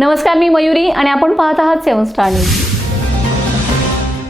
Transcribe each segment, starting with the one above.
नमस्कार मी मयुरी आणि आपण पाहत आहात सेवन स्टार न्यूज.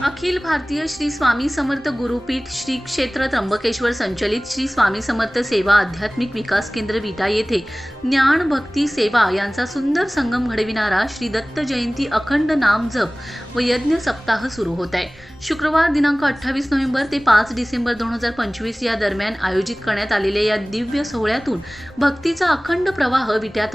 अखिल भारतीय श्री स्वामी समर्थ गुरुपीठ श्री क्षेत्र त्र्यंबकेश्वर संचलित श्री स्वामी समर्थ सेवा आध्यात्मिक विकास केंद्र विटा येथे ज्ञान भक्ती सेवा यांचा सुंदर संगम घडविणारा श्री दत्त जयंती अखंड नाम जप व यज्ञ सप्ताह सुरू होत आहे. शुक्रवार दिनांक अठ्ठावीस नोव्हेंबर ते पाच डिसेंबर दोन हजार पंचवीस या दरम्यान आयोजित करण्यात आलेल्या या दिव्य सोहळ्यातून भक्तीचा अखंड प्रवाह विट्यात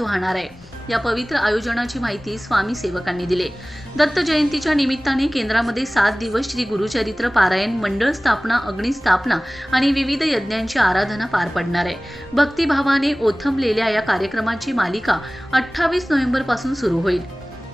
वाहणार आहे. या पवित्र आयोजनाची माहिती स्वामी सेवकांनी दिली. दत्त जयंतीच्या निमित्ताने केंद्रामध्ये सात दिवस श्री गुरुचरित्र पारायण मंडळ स्थापना अग्निस्थापना आणि विविध यज्ञांची आराधना पार पडणार आहे. भक्तिभावाने ओथंबलेल्या या कार्यक्रमाची मालिका अठ्ठावीस नोव्हेंबरपासून सुरू होईल.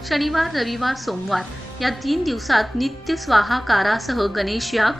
शनिवार रविवार सोमवार या तीन दिवसात नित्य स्वाहाकारासह गणेश याग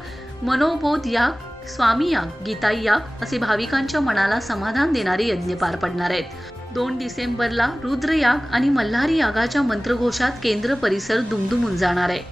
मनोबोध याग स्वामी याग गीताई याग असे भाविकांच्या मनाला समाधान देणारे यज्ञ पार पडणार आहेत. दोन डिसेंबरला रुद्रयाग आणि मल्हारी यागाच्या मंत्रघोषात केंद्र परिसर दुमदुमून जाणार आहे.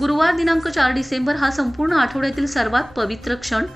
गुरुवार दिनांक चार डिसेंबर हा संपूर्ण आठवड्यातील सर्वात पवित्र क्षण.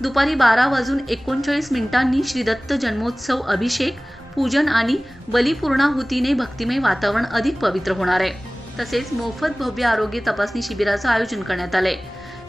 दुपारी बारा वाजून एकोणचाळीस मिनिटांनी श्री दत्त जन्मोत्सव अभिषेक पूजन आणि बलिपूर्णाहुतीने भक्तिमय वातावरण अधिक पवित्र होणार आहे. तसेच मोफत भव्य आरोग्य तपासणी शिबिराचं आयोजन करण्यात आलं आहे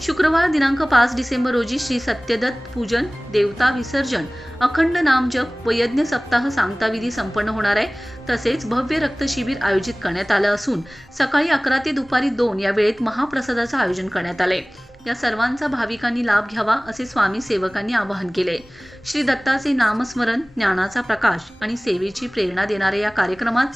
शुक्रवार दिनांक पाच डिसेंबर रोजी श्री सत्यदत्त पूजन देवता विसर्जन अखंड नामजप व यज्ञ सप्ताह सांगता विधी संपन्न होणार आहे. तसेच भव्य रक्त शिबिर आयोजित करण्यात आलं असून सकाळी अकरा ते दुपारी दोन या वेळेत महाप्रसादाचं आयोजन करण्यात आलं आहे या सर्वांचा भाविकांनी लाभ घ्यावा असे स्वामी सेवकांनी आवाहन केले. श्री दत्ताचे नामस्मरण ज्ञानाचा प्रकाश आणि सेवेची प्रेरणा देणाऱ्या या कार्यक्रमात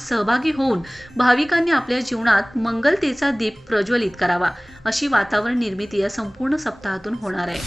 सहभागी होऊन भाविकांनी आपल्या जीवनात मंगलतेचा दीप प्रज्वलित करावा अशी वातावरण निर्मिती या संपूर्ण सप्ताहातून होणार आहे.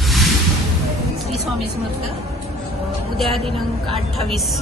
श्री स्वामी समर्थ उद्या दिनांक अठ्ठावीस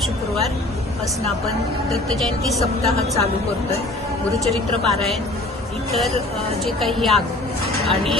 शुक्रवारपासून आपण दत्त जयंती सप्ताह चालू करतोय. गुरुचरित्र पारायण. इतर जे काही याग आणि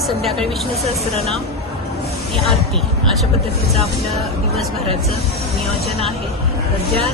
संध्याकाळी विष्णू सहस्रनाम आणि आरती. अशा पद्धतीचं आपलं दिवसभराचं नियोजन आहे. तर ज्या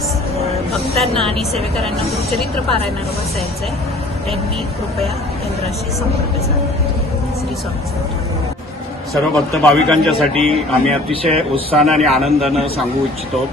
भक्तांना आणि सेवेकरांना गुरुचरित्र पारायणाला बसायचं आहे त्यांनी कृपया केंद्राशी संपर्क साधा. श्री स्वामी सर्व भक्त भाविकांच्यासाठी आम्ही अतिशय उत्साहानं आणि आनंदानं सांगू इच्छितो.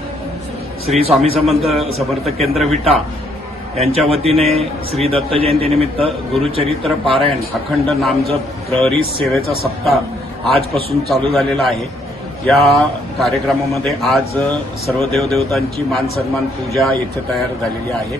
श्री स्वामी समर्थ समर्थ केंद्र विटा यांच्या वतीने श्री दत्त जयंतीनिमित्त गुरुचरित्र पारायण अखंड नामजप प्रहरी सेवेचा सप्ताह आजपासून चालू झालेला आहे. या कार्यक्रमामध्ये आज सर्व देवदेवतांची मान सन्मान पूजा इथे तयार झालेली आहे.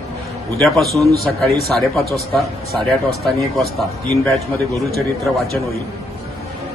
उद्यापासून सकाळी साडेपाच वाजता साडेआठ वाजता आणि एक वाजता तीन बॅचमध्ये गुरुचरित्र वाचन होईल.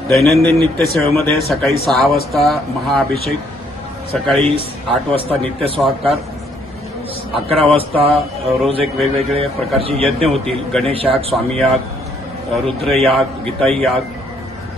दैनंदिन नित्यसेवेमध्ये सकाळी सहा वाजता महाअभिषेक सकाळी आठ वाजता नित्यस्वाकार अकरा वाजता रोज एक वेगवेगळे प्रकारचे यज्ञ होतील. गणेश याग स्वामी याग रुद्रयाग गीताई याग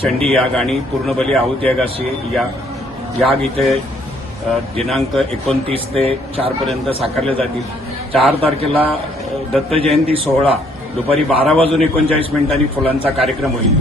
चंडी याग आणि पूर्णबली आहुती याग अशी या याग इथे दिनांक एकोणतीस ते चारपर्यंत साकारले जातील. चार तारखेला दत्तजयंती दत्त जयंती सोहळा. दुपारी बारा वाजून एकोणचाळीस मिनिटांनी फुलांचा कार्यक्रम होईल.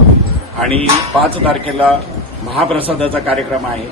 आणि पाच तारखेला महाप्रसादाचा कार्यक्रम आहे.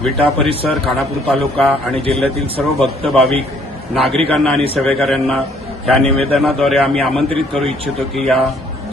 विटा परिसर खानापूर तालुका आणि जिल्ह्यातील सर्व भक्त भाविक नागरिकांना आणि सेवेकऱ्यांना या निवेदनाद्वारे आम्ही आमंत्रित करू इच्छितो की या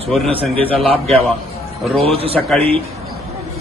सुवर्ण संधीचा लाभ घ्यावा. रोज सकाळी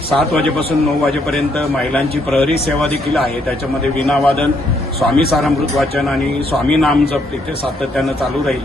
सात वाजेपासून नऊ वाजेपर्यंत महिलांची प्रहरी सेवा देखील आहे. त्याच्यामध्ये विनावादन स्वामी सारामृत वाचन आणि स्वामी नामजप इथे सातत्यानं चालू राहील.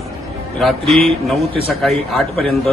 रात्री नऊ ते सकाळी आठपर्यंत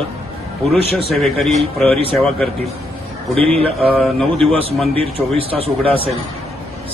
पुरुष सेवेकरी प्रहरी सेवा करतील. पुढील नऊ दिवस मंदिर चोवीस तास उघडं असेल.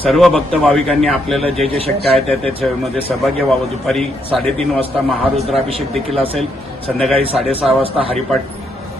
सर्व भक्त भाविकांनी आपल्याला जे जे शक्य आहे त्या त्या सेवेमध्ये सहभागी व्हावं. दुपारी साडेतीन वाजता महारुद्राभिषेक देखील असेल. संध्याकाळी साडेसहा वाजता हरिपाठ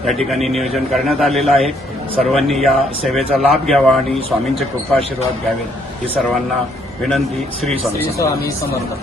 या ठिकाणी नियोजन करण्यात आलेलं आहे. सर्वांनी या सेवेचा लाभ घ्यावा आणि स्वामींचे कृपा आशीर्वाद घ्यावे ही सर्वांना विनंती. श्री स्वामी. स्वामी समर्थ.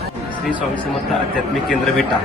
श्री स्वामी समर्थ आध्यात्मिक केंद्र बेटा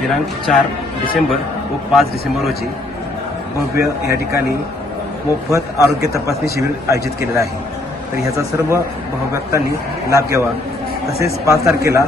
दिनांक चार डिसेंबर व पाच डिसेंबर रोजी भव्य या ठिकाणी मोफत आरोग्य तपासणी शिबिर आयोजित केलेलं आहे. तर ह्याचा सर्व भावभक्तांनी लाभ घ्यावा. तसेच पाच तारखेला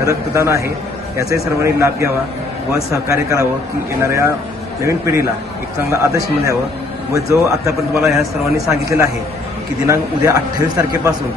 रक्तदान आहे. याचाही सर्वांनी लाभ घ्यावा व सहकार्य करावं की येणाऱ्या नवीन पिढीला एक चांगला आदर्श मिळावं द्यावं व जो आत्तापर्यंत मला ह्या सर्वांनी सांगितलेला आहे की दिनांक उद्या अठ्ठावीस तारखेपासून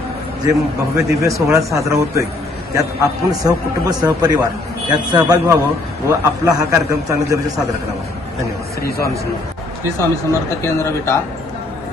जे भव्य दिव्य सोहळा साजरा होतोय त्यात आपण सहकुटुंब सहपरिवार यात सहभागी व्हावं व आपला हा कार्यक्रम चांगल्या दर्जा साजरा करावा. धन्यवाद. श्री स्वामी समर्थ. श्री स्वामी समर्थ केंद्र विटा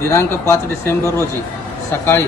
दिनांक पाच डिसेंबर रोजी सकाळी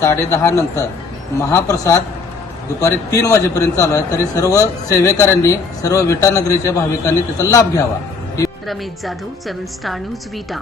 साडेदहा नंतर महाप्रसाद दुपारी तीन वाजेपर्यंत चालू आहे. तरी सर्व सेवेकरांनी सर्व विटानगरीच्या भाविकांनी त्याचा लाभ घ्यावा. Ramesh Jadhav seven star news Vita.